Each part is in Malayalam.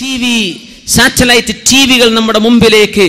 ടി വി സാറ്റലൈറ്റ് ടി വികൾ നമ്മുടെ മുമ്പിലേക്ക്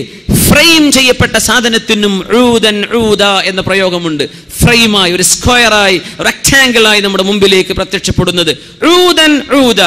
ഫ്രെയിം ചെയ്യപ്പെട്ട സാധനത്തിനും റൂതൻ റൂത എന്ന പ്രയോഗമുണ്ട്. ഫ്രെയിമായി ഒരു സ്ക്വയറായി റെക്ടാങ്കിളായി നമ്മുടെ മുമ്പിലേക്ക് പ്രത്യക്ഷപ്പെടുന്നത്. റൂതൻ റൂത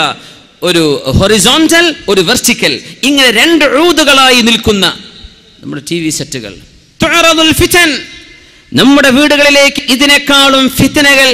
ഒരു ഹൊറിസോണ്ടൽ ഒരു വെർട്ടിക്കൽ ഇങ്ങനെ രണ്ട് റൂതുകളായി നിൽക്കുന്ന നമ്മുടെ ടി വി സെറ്റുകൾ. ഫിതൻ നമ്മുടെ വീടുകളിലേക്ക് ഇതിനേക്കാളും ഫിത്തനകൾ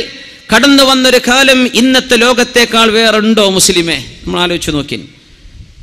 കടന്നു വന്നൊരു കാലം ഇന്നത്തെ ലോകത്തേക്കാൾ വേറുണ്ടോ മുസ്ലിമേ? നമ്മൾ ആലോചിച്ച് നോക്കി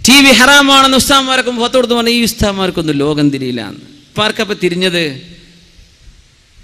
ടി വി ഹറാമാണെന്ന് ഉസ്താമാർക്കും പുറത്തു കൊടുത്ത് പറഞ്ഞ ഈ ഉസ്താമാർക്കൊന്നും ലോകം തിരിയില്ല ഇപ്പം തിരിഞ്ഞത്?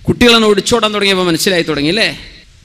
കുട്ടികളെ ഒടിച്ചോടാൻ തുടങ്ങിയപ്പോൾ മനസ്സിലായി തുടങ്ങി അല്ലേ?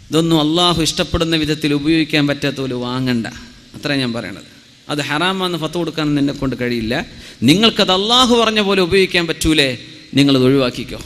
ഇതൊന്നും അള്ളാഹു ഇഷ്ടപ്പെടുന്ന വിധത്തിൽ ഉപയോഗിക്കാൻ പറ്റാത്ത പോലെ വാങ്ങണ്ട. അത്ര ഞാൻ പറയണത്. അത് ഹറാമാന്ന് ഫത്ത് കൊടുക്കാനൊന്നും എന്നെ കൊണ്ട് കഴിയില്ല. നിങ്ങൾക്കത് അള്ളാഹു പറഞ്ഞ പോലെ ഉപയോഗിക്കാൻ പറ്റൂലേ? നിങ്ങളത് ഒഴിവാക്കിക്കോ.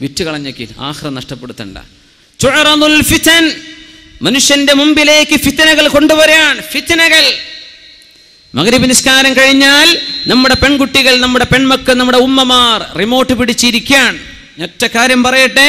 വിറ്റ് കളഞ്ഞേക്ക്. ആഹ്റ നഷ്ടപ്പെടുത്തണ്ട. മനുഷ്യന്റെ മുമ്പിലേക്ക് ഫിത്തനകൾ കൊണ്ടുവരാൻ. ഫിത്തനകൾ. മകരീബ് നിസ്കാരം കഴിഞ്ഞാൽ നമ്മുടെ പെൺകുട്ടികൾ നമ്മുടെ പെൺമക്കൾ നമ്മുടെ ഉമ്മമാർ റിമോട്ട് പിടിച്ചിരിക്കാൻ ഒറ്റ കാര്യം പറയട്ടെ?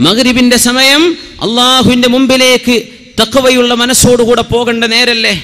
മകരീബിന്റെ സമയം അള്ളാഹുവിന്റെ മുമ്പിലേക്ക് തക്കവയുള്ള മനസ്സോടുകൂടെ പോകേണ്ട നേരല്ലേ?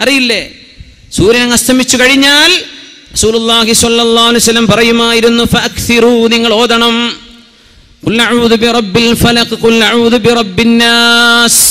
അറിയില്ലേ? സൂര്യൻ അസ്തമിച്ചു കഴിഞ്ഞാൽ റസൂലുള്ളാഹി സ്വല്ലല്ലാഹു അലൈഹി വസല്ലം പറയുമായിരുന്നു ഫഅക്സിറു നിങ്ങൾ ഓതണം. ഖുൽ അഊദു ബിറബ്ബിൽ ഫലഖ് ഖുൽ അഊദു നാസ്.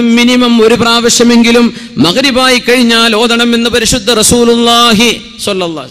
മിനിമം ഒരു പ്രാവശ്യമെങ്കിലും മഗ്രിബായി കഴിഞ്ഞാൽ ഓതണം എന്ന് പരിശുദ്ധ വസല്ലം.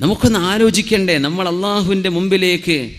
നമുക്കൊന്ന് ആലോചിക്കണ്ടേ നമ്മൾ അള്ളാഹുവിന്റെ മുമ്പിലേക്ക്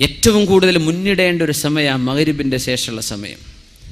ഏറ്റവും കൂടുതൽ മുന്നിടേണ്ട ഒരു സമയമാണ് മകരിബിന്റെ ശേഷമുള്ള സമയം.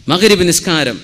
മകരിബ് നിസ്കാരം.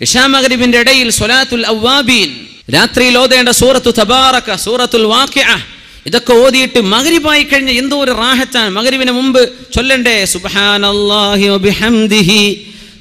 ഇഷാ മകരിബിന്റെ ഇടയിൽ സ്വലാത്തുൽ അവ്വാബീൻ. രാത്രിയിൽ ഓതേണ്ട സൂറത്തു തബാറക്ക സൂറത്തുൽ വാക്യ ഇതൊക്കെ ഓതിയിട്ട് മകരിപ്പായി കഴിഞ്ഞ എന്തോ ഒരു റാഹത്താൻ മകരിവിന് മുമ്പ് ചൊല്ലണ്ടേ? സുബാനല്ലാഹി ഒബിഹംദിഹി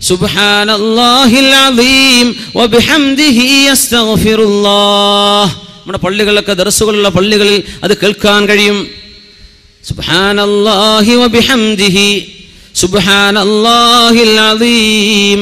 സുബാനല്ലാഹിൽ അദീം ഒബിഹംദിഹി അസ്തഗ്ഫിറുല്ലാഹ്. നമ്മുടെ പള്ളികളിലൊക്കെ ദർസുകളുള്ള പള്ളികളിൽ അത് കേൾക്കാൻ കഴിയും. സുബാനല്ലാഹി ഒബിഹംദിഹി സുബാനല്ലാഹിൽ അദീം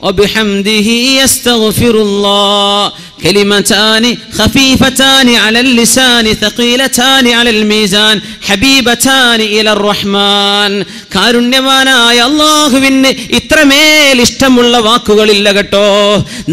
وبحمده يستغفر الله كلمتان خفيفتان على اللسان ثقيلتان على الميزان حبيبتان إلى الرحمن കാരുണ്യവാനായ അള്ളാഹുവിന് ഇത്രമേൽ ഇഷ്ടമുള്ള വാക്കുകളില്ല കേട്ടോ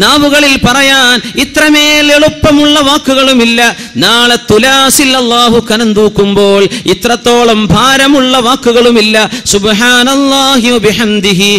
നാവുകളിൽ പറയാൻ ഇത്രമേൽ എളുപ്പമുള്ള വാക്കുകളുമില്ല നാളെ തുലാസിൽ അള്ളാഹു കനം തൂക്കുമ്പോൾ ഇത്രത്തോളം ഭാരമുള്ള വാക്കുകളുമില്ല സുബ്ഹാനല്ലാഹി വബിഹംദിഹി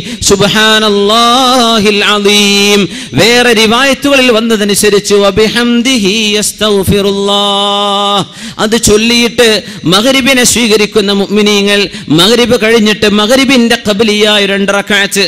സുബ്ഹാനല്ലാഹിൽ അലീം വേറെ റിവായത്തുകളിൽ വന്നതനുസരിച്ച് വബിഹംദിഹി അസ്തഗ്ഫിറുല്ലാഹ്. അത് ചൊല്ലിയിട്ട് മഗ്രിബിനെ സ്വീകരിക്കുന്ന മുഅ്മിനീങ്ങൾ മഗ്രിബ് കഴിഞ്ഞിട്ട് മഗ്രിബിന്റെ ഖബലിയായ രണ്ട് റക്അത്ത്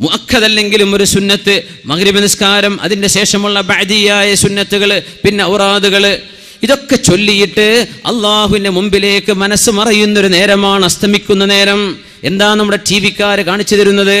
മുഅക്കദല്ലെങ്കിലും ഒരു സുന്നത്ത് മഗ്രിബ് നിസ്കാരം അതിന്റെ ശേഷമുള്ള ബഅദിയായ സുന്നത്തുകൾ പിന്നെ ഔറാദുകൾ. ഇതൊക്കെ ചൊല്ലിയിട്ട് അള്ളാഹുവിന്റെ മുമ്പിലേക്ക് മനസ്സ് മറയുന്നൊരു നേരമാണ് അസ്തമിക്കുന്ന നേരം. എന്താ നമ്മുടെ ടി വിക്കാർ കാണിച്ചു തരുന്നത്?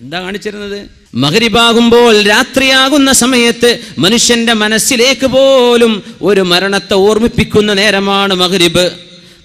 എന്താ കാണിച്ചിരുന്നത്? മകരിബാകുമ്പോൾ രാത്രിയാകുന്ന സമയത്ത് മനുഷ്യന്റെ മനസ്സിലേക്ക് പോലും ഒരു മരണത്തെ ഓർമ്മിപ്പിക്കുന്ന നേരമാണ് മകരിബ്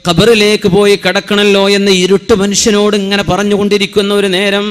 ഖബറിലേക്ക് പോയി കടക്കണല്ലോ എന്ന് ഇരുട്ട് മനുഷ്യനോട് ഇങ്ങനെ പറഞ്ഞുകൊണ്ടിരിക്കുന്ന ഒരു നേരം.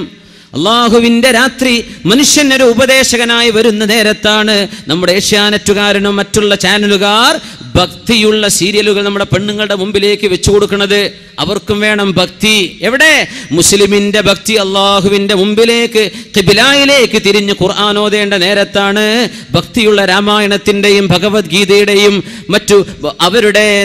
അള്ളാഹുവിന്റെ രാത്രി മനുഷ്യനൊരു ഉപദേശകനായി വരുന്ന നേരത്താണ് നമ്മുടെ ഏഷ്യാനെറ്റുകാരനും മറ്റുള്ള ചാനലുകാർ ഭക്തിയുള്ള സീരിയലുകൾ നമ്മുടെ പെണ്ണുങ്ങളുടെ മുമ്പിലേക്ക് വെച്ചു കൊടുക്കുന്നത് അവർക്കും വേണം ഭക്തി. എവിടെ? മുസ്ലിമിന്റെ ഭക്തി അള്ളാഹുവിന്റെ മുമ്പിലേക്ക് കിബിലായിലേക്ക് തിരിഞ്ഞ് ഖുർആാനോദേണ്ട നേരത്താണ് ഭക്തിയുള്ള രാമായണത്തിന്റെയും ഭഗവത്ഗീതയുടെയും മറ്റു അവരുടെ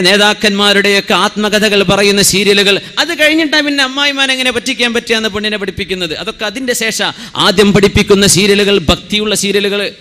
നേതാക്കന്മാരുടെയൊക്കെ ആത്മകഥകൾ പറയുന്ന സീരിയലുകൾ. അത് കഴിഞ്ഞിട്ടാ പിന്നെ അമ്മായിമാൻ എങ്ങനെ പറ്റിക്കാൻ പറ്റിയാന്ന് പെണ്ണിനെ പഠിപ്പിക്കുന്നത്. അതൊക്കെ അതിന്റെ ശേഷം ആദ്യം പഠിപ്പിക്കുന്ന സീരിയലുകൾ ഭക്തിയുള്ള സീരിയലുകൾ.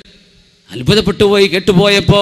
അത്ഭുതപ്പെട്ടു പോയി കേട്ടുപോയപ്പോ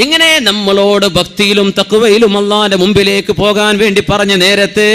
എങ്ങനെ നമ്മളോട് ഭക്തിയിലും തക്കുവയിലും അള്ളാന്റെ മുമ്പിലേക്ക് പോകാൻ വേണ്ടി പറഞ്ഞ നേരത്തെ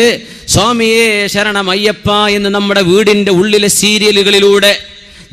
സ്വാമിയെ ശരണം അയ്യപ്പ എന്ന് നമ്മുടെ വീടിന്റെ ഉള്ളിലെ സീരിയലുകളിലൂടെ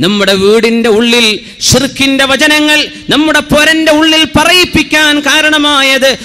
നമ്മുടെ വീടിന്റെ ഉള്ളിൽ ഷിർക്കിന്റെ വചനങ്ങൾ നമ്മുടെ പൊരന്റെ ഉള്ളിൽ പറയിപ്പിക്കാൻ കാരണമായത്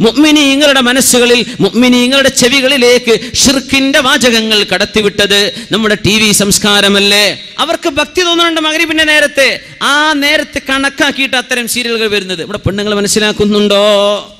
മുഅ്മിനീങ്ങളുടെ മനസ്സുകളിൽ മുഅ്മിനീങ്ങളുടെ ചെവികളിലേക്ക് ഷിർക്കിന്റെ വാചകങ്ങൾ കടത്തിവിട്ടത് നമ്മുടെ ടി വി സംസ്കാരമല്ലേ? അവർക്ക് ഭക്തി തോന്നുന്നുണ്ട് മഗ്രിബിന്റെ നേരത്തെ. ആ നേരത്തെ കണക്കാക്കിയിട്ട് അത്തരം സീരിയലുകൾ വരുന്നത്. ഇവിടെ പെണ്ണുങ്ങൾ മനസ്സിലാക്കുന്നുണ്ടോ?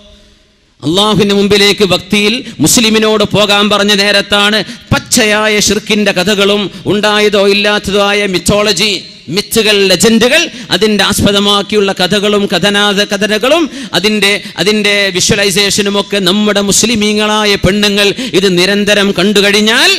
അള്ളാഹുവിന്റെ മുമ്പിലേക്ക് ഭക്തിയിൽ മുസ്ലിമിനോട് പോകാൻ പറഞ്ഞ നേരത്താണ് പച്ചയായ ഷിർക്കിന്റെ കഥകളും ഉണ്ടായതോ ഇല്ലാത്തതോ ആയ മിത്തോളജി മിത്തുകൾ ലെജൻഡുകൾ അതിന്റെ ആസ്പദമാക്കിയുള്ള കഥകളും കഥനാഥ കഥനകളും അതിന്റെ അതിന്റെ വിഷ്വലൈസേഷനും ഒക്കെ നമ്മുടെ മുസ്ലിമീങ്ങളായ പെണ്ണുങ്ങൾ ഇത് നിരന്തരം കണ്ടു കഴിഞ്ഞാൽ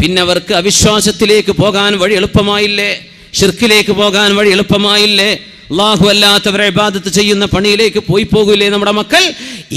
പിന്നെ അവർക്ക് അവിശ്വാസത്തിലേക്ക് പോകാൻ വഴി എളുപ്പമായില്ലേ? ഷിർക്കിലേക്ക് പോകാൻ വഴി എളുപ്പമായില്ലേ? അള്ളാഹു അല്ലാത്തവരെ ഇബാദത്ത് ചെയ്യുന്ന പണിയിലേക്ക് പോയി പോകില്ലേ നമ്മുടെ മക്കൾ?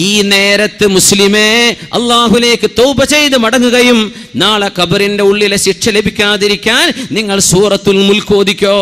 ഈ നേരത്ത് മുസ്ലിമേ അള്ളാഹുലേക്ക് തൗബ ചെയ്ത് മടങ്ങുകയും നാളെ ഖബറിന്റെ ഉള്ളിലെ ശിക്ഷ ലഭിക്കാതിരിക്കാൻ നിങ്ങൾ സൂറത്തുൽ മുൽക്ക് ഓദിക്കോ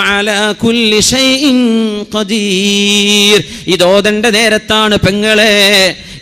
അലാ കുല്ലി ഷൈഇൻ ഖദീർ. ഇതോദണ്ട നേരത്താണ് പെങ്ങളെ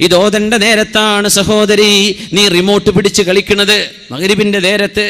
ഇതോതണ്ട നേരത്താണ് സഹോദരി നീ റിമോട്ട് പിടിച്ച് കളിക്കുന്നത് മഗ്രിബിന്റെ നേരത്ത്.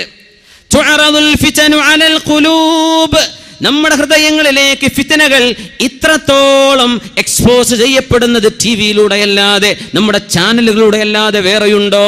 തുഅറദുൽ ഫിതനു അലൽ ഖുലൂബ്. നമ്മുടെ ഹൃദയങ്ങളിലേക്ക് ഫിത്തനകൾ ഇത്രത്തോളം എക്സ്പോസ് ചെയ്യപ്പെടുന്നത് ടി വിയിലൂടെ അല്ലാതെ നമ്മുടെ ചാനലുകളിലൂടെ അല്ലാതെ വേറെയുണ്ടോ?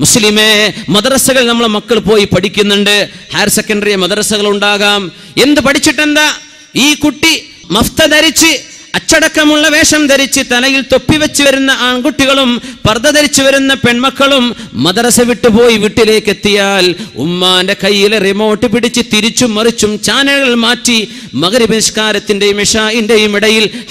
മുസ്ലിമേ മദ്രസകൾ നമ്മളെ മക്കൾ പോയി പഠിക്കുന്നുണ്ട്. ഹയർ സെക്കൻഡറി മദ്രസകൾ ഉണ്ടാകാം എന്ത് പഠിച്ചിട്ടെന്താ? ഈ കുട്ടി മഫ്ത ധരിച്ച് അച്ചടക്കമുള്ള വേഷം ധരിച്ച് തലയിൽ തൊപ്പി വെച്ച് വരുന്ന ആൺകുട്ടികളും പർദ്ദ ധരിച്ചു വരുന്ന പെൺമക്കളും മദ്രസ വിട്ടുപോയി വീട്ടിലേക്ക് എത്തിയാൽ ഉമ്മാന്റെ കയ്യിലെ റിമോട്ട് പിടിച്ച് തിരിച്ചും മറിച്ചും ചാനലുകൾ മാറ്റി മകരപരിഷ്കാരത്തിന്റെയും ഇഷായിന്റെയും ഇടയിൽ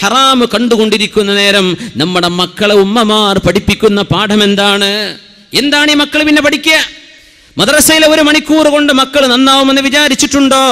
ഹറാമ് കണ്ടുകൊണ്ടിരിക്കുന്ന നേരം നമ്മുടെ മക്കളെ ഉമ്മമാർ പഠിപ്പിക്കുന്ന പാഠം എന്താണ്? എന്താണ് ഈ മക്കൾ പിന്നെ പഠിക്കുക? മദ്രസയിലെ ഒരു മണിക്കൂർ കൊണ്ട് മക്കൾ നന്നാവുമെന്ന് വിചാരിച്ചിട്ടുണ്ടോ?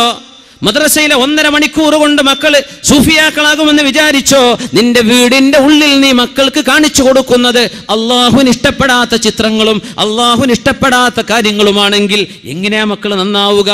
മദ്രസയിലെ ഒന്നര മണിക്കൂർ കൊണ്ട് മക്കൾ സൂഫിയാക്കളാകുമെന്ന് വിചാരിച്ചോ? നിന്റെ വീടിന്റെ ഉള്ളിൽ നീ മക്കൾക്ക് കാണിച്ചു കൊടുക്കുന്നത് അള്ളാഹുവിന് ഇഷ്ടപ്പെടാത്ത ചിത്രങ്ങളും അള്ളാഹുവിന് ഇഷ്ടപ്പെടാത്ത കാര്യങ്ങളുമാണെങ്കിൽ എങ്ങനെയാ മക്കൾ നന്നാവുക.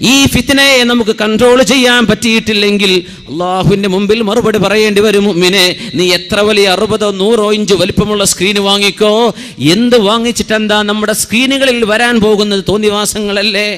ഈ ഫിത്തനയെ നമുക്ക് കൺട്രോൾ ചെയ്യാൻ പറ്റിയിട്ടില്ലെങ്കിൽ അള്ളാഹുവിന്റെ മുമ്പിൽ മറുപടി പറയേണ്ടി വരും മുമ്മിനെ നീ എത്ര വലിയ അറുപതോ നൂറോ ഇഞ്ച് വലിപ്പമുള്ള സ്ക്രീൻ വാങ്ങിക്കോ? എന്ത് വാങ്ങിച്ചിട്ടെന്താ നമ്മുടെ സ്ക്രീനുകളിൽ വരാൻ പോകുന്നത് തോന്നിവാസങ്ങളല്ലേ?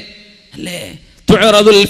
അല്ലേ?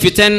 ഫിതൻ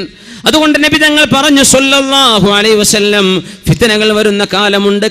അതുകൊണ്ട് നബി തങ്ങൾ പറഞ്ഞു സല്ലല്ലാഹു അലൈഹി വസല്ലം ഫിത്തനകൾ വരുന്ന കാലമുണ്ട്.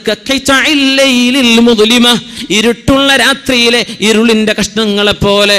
മുദ്ലിമ ഇരുട്ടുള്ള രാത്രിയിലെ ഇരുളിന്റെ കഷ്ണങ്ങളെ പോലെ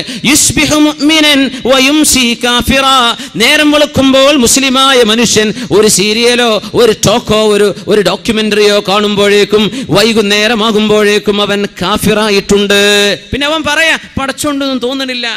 നേരം വെളുക്കുമ്പോൾ മുസ്ലിമായ മനുഷ്യൻ ഒരു സീരിയലോ ഒരു ടോക്കോ ഒരു ഒരു ഡോക്യുമെന്ററിയോ കാണുമ്പോഴേക്കും വൈകുന്നേരമാകുമ്പോഴേക്കും അവൻ കാഫിറായിട്ടുണ്ട്. പിന്നെ അവൻ പറയാ പടച്ചോണ്ടൊന്നും തോന്നണില്ല.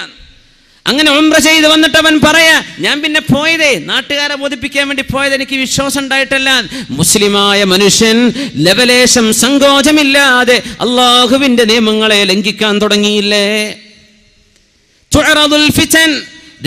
അങ്ങനെ ഉംറ ചെയ്ത് വന്നിട്ട് അവൻ പറയാ ഞാൻ പിന്നെ പോയതേ നാട്ടുകാരെ ബോധിപ്പിക്കാൻ വേണ്ടി പോയത് എനിക്ക് വിശ്വാസം ഉണ്ടായിട്ടല്ല. മുസ്ലിമായ മനുഷ്യൻ ലവലേശം സങ്കോചമില്ലാതെ അള്ളാഹുവിന്റെ നിയമങ്ങളെ ലംഘിക്കാൻ തുടങ്ങിയില്ലേ?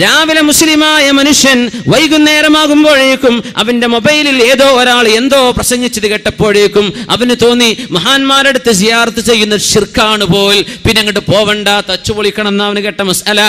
രാവിലെ മുസ്ലിമായ മനുഷ്യൻ വൈകുന്നേരമാകുമ്പോഴേക്കും അവന്റെ മൊബൈലിൽ ഏതോ ഒരാൾ എന്തോ പ്രസംഗിച്ചത് കേട്ടപ്പോഴേക്കും അവന് തോന്നി മഹാന്മാരടുത്ത് സിയാർത്ത് ചെയ്യുന്ന ഷിർക്കാണ് പോൽ പിന്നെ അങ്ങോട്ട് പോവണ്ട തച്ചു പൊളിക്കണം എന്ന് അവന് കേട്ട മസാല.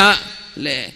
അല്ലേ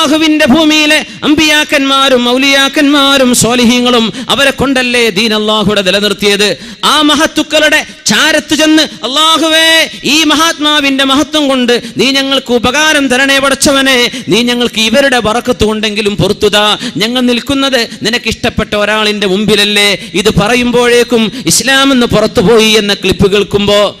ഭൂമിയിലെ അമ്പിയാക്കന്മാരും മൗലിയാക്കന്മാരും സോലിഹീങ്ങളും അവരെ കൊണ്ടല്ലേ ദീൻ അള്ളാഹുടെ നിലനിർത്തിയത്? ആ മഹത്തുക്കളുടെ ചാരത്ത് ചെന്ന് അള്ളാഹുവേ ഈ മഹാത്മാവിന്റെ മഹത്വം കൊണ്ട് നീ ഞങ്ങൾക്ക് ഉപകാരം തരണേ പടച്ചവനെ. നീ ഞങ്ങൾക്ക് ഇവരുടെ വറക്കത്ത് കൊണ്ടെങ്കിലും പൊറത്തുതാ. ഞങ്ങൾ നിൽക്കുന്നത് നിനക്ക് ഇഷ്ടപ്പെട്ട ഒരാളിന്റെ മുമ്പിലല്ലേ. ഇത് പറയുമ്പോഴേക്കും ഇസ്ലാം എന്ന് പുറത്തുപോയി എന്ന ക്ലിപ്പ് കേൾക്കുമ്പോ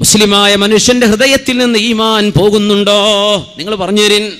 മുസ്ലിമായ മനുഷ്യന്റെ ഹൃദയത്തിൽ നിന്ന് ഈമാൻ പോകുന്നുണ്ടോ? നിങ്ങൾ പറഞ്ഞു തരിൻ.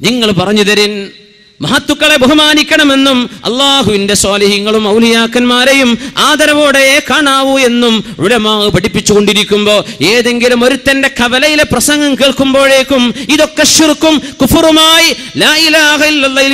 നിങ്ങൾ പറഞ്ഞു തരിൻ. മഹത്തുക്കളെ ബഹുമാനിക്കണമെന്നും അള്ളാഹുവിന്റെ സ്വാലിഹ്യങ്ങളും ഔലിയാക്കന്മാരെയും ആദരവോടെ കാണാവൂ എന്നും ഉടമാവ് പഠിപ്പിച്ചുകൊണ്ടിരിക്കുമ്പോൾ ഏതെങ്കിലും ഒരുത്തന്റെ കവലയിലെ പ്രസംഗം കേൾക്കുമ്പോഴേക്കും ഇതൊക്കെ ഷുർക്കും കുഫുറുമായി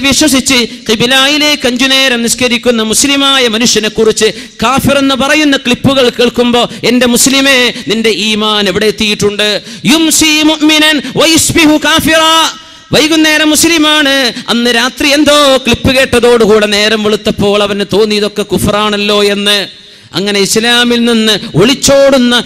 വിശ്വസിച്ച് കിബിലായിലേക്ക് അഞ്ചു നേരം നിസ്കരിക്കുന്ന മുസ്ലിമായ മനുഷ്യനെ കുറിച്ച് കാഫിർ എന്ന് പറയുന്ന ക്ലിപ്പുകൾ കേൾക്കുമ്പോ എന്റെ മുസ്ലിമേ നിന്റെ ഈമാൻ എവിടെ എത്തിയിട്ടുണ്ട്? യുംസി മുഅ്മിനൻ വൈസ്ബിഹു കാഫിറാ. വൈകുന്നേരം മുസ്ലിമാണ്. അന്ന് രാത്രി എന്തോ ക്ലിപ്പ് കേട്ടതോടുകൂടെ നേരം വെളുത്തപ്പോൾ അവന് തോന്നി ഇതൊക്കെ കുഫറാണല്ലോ എന്ന്. അങ്ങനെ ഇസ്ലാമിൽ നിന്ന് ഒളിച്ചോടുന്ന.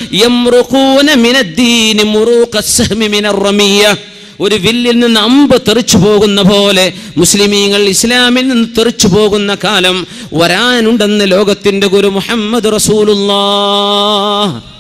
ഒരു വില്ലിൽ നിന്ന് അമ്പ് തെറിച്ചു പോകുന്ന പോലെ മുസ്ലിമീങ്ങൾ ഇസ്ലാമിൽ നിന്ന് തെറിച്ചു പോകുന്ന കാലം വരാനുണ്ടെന്ന് ലോകത്തിന്റെ ഗുരു മുഹമ്മദ് റസൂലുള്ളാഹ്.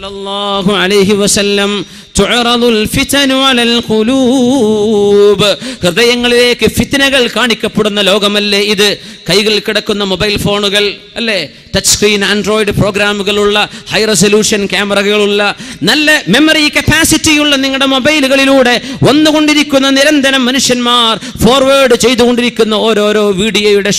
സല്ലല്ലാഹു അലൈഹി വസല്ലം തുഅറദുൽ ഫിതനു അലൽ ഖുലൂബ്. ഹൃദയങ്ങളിലേക്ക് ഫിത്നകൾ കാണിക്കപ്പെടുന്ന ലോകമല്ലേ ഇത്? കൈകളിൽ കിടക്കുന്ന മൊബൈൽ ഫോണുകൾ അല്ലേ? ടച്ച് സ്ക്രീൻ ആൻഡ്രോയിഡ് പ്രോഗ്രാമുകളുള്ള ഹൈ റെസൊല്യൂഷൻ ക്യാമറകളുള്ള നല്ല മെമ്മറി കപ്പാസിറ്റിയുള്ള നിങ്ങളുടെ മൊബൈലുകളിലൂടെ വന്നുകൊണ്ടിരിക്കുന്ന നിരന്തരം മനുഷ്യന്മാർ ഫോർവേഡ് ചെയ്തുകൊണ്ടിരിക്കുന്ന ഓരോരോ വീഡിയോയുടെ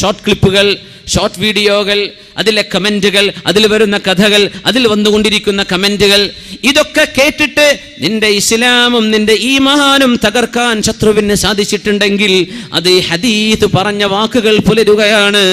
ഷോർട്ട് ക്ലിപ്പുകൾ ഷോർട്ട് വീഡിയോകൾ അതിലെ കമന്റുകൾ അതിൽ വരുന്ന കഥകൾ അതിൽ വന്നുകൊണ്ടിരിക്കുന്ന കമന്റുകൾ ഇതൊക്കെ കേട്ടിട്ട് നിന്റെ ഇസ്ലാമും നിന്റെ ഈമാനും തകർക്കാൻ ശത്രുവിന് സാധിച്ചിട്ടുണ്ടെങ്കിൽ അത് ഹദീത്ത് പറഞ്ഞ വാക്കുകൾ പുലരുകയാണ്.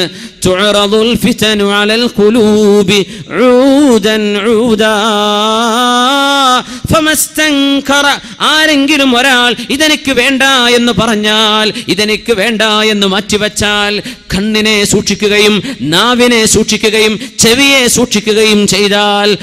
ആരെങ്കിലും ഒരാൾ ഇതെനിക്ക് വേണ്ട എന്ന് പറഞ്ഞാൽ ഇതെനിക്ക് വേണ്ട എന്ന് മാറ്റിവെച്ചാൽ കണ്ണിനെ സൂക്ഷിക്കുകയും നാവിനെ സൂക്ഷിക്കുകയും ചെവിയെ സൂക്ഷിക്കുകയും ചെയ്താൽ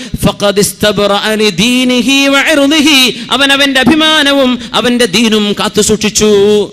അവൻ അവന്റെ അഭിമാനവും അവന്റെ ദീനും കാത്തു സൂക്ഷിച്ചു.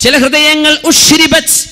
ചില ഹൃദയങ്ങൾ ഉശ്രിബത്ത്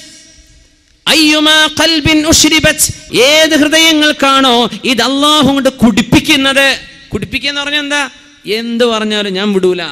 ഏത് ഹൃദയങ്ങൾക്കാണോ ഇത് അള്ളാഹു കൊണ്ട് കുടിപ്പിക്കുന്നത്? കുടിപ്പിക്കുക എന്ന് പറഞ്ഞാൽ എന്താ? എന്ത് പറഞ്ഞാലും ഞാൻ വിടൂല.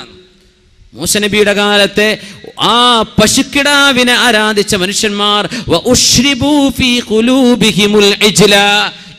മൂസനബിയുടെ കാലത്തെ ആ പശുക്കിടാവിനെ ആരാധിച്ച മനുഷ്യന്മാർ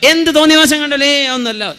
എന്ത് തോന്നിവാസം കണ്ടല്ലേ? ഒന്നല്ല.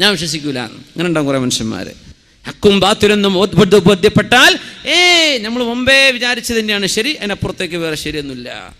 ഞാൻ വിശ്വസിക്കൂല. അങ്ങനെ ഉണ്ടാവും കുറെ മനുഷ്യന്മാര്. ഹക്കും ബാത്തിലൊന്നും ബോധ്യ- ബോധ്യപ്പെട്ടാൽ ഏ നമ്മൾ മുമ്പേ വിചാരിച്ചത് തന്നെയാണ്. ശരി അതിനപ്പുറത്തേക്ക് വേറെ ശരിയൊന്നുമില്ല.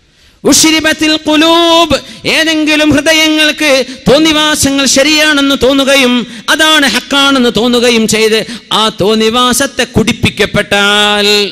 കുലൂബ് ഏതെങ്കിലും ഹൃദയങ്ങൾക്ക് തോന്നിവാസങ്ങൾ ശരിയാണെന്ന് തോന്നുകയും അതാണ് ഹക്കാണെന്ന് തോന്നുകയും ചെയ്ത് ആ തോന്നിവാസത്തെ കുടിപ്പിക്കപ്പെട്ടാൽ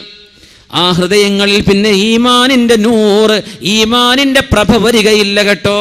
ആ ഹൃദയങ്ങളിൽ പിന്നെ ഈമാനിന്റെ നൂറ് ഈമാനിന്റെ പ്രഭ വരികയില്ല കേട്ടോ.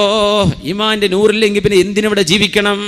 ഈമാന്റെ നൂറില്ലെങ്കിൽ പിന്നെ എന്തിനിവിടെ ജീവിക്കണം?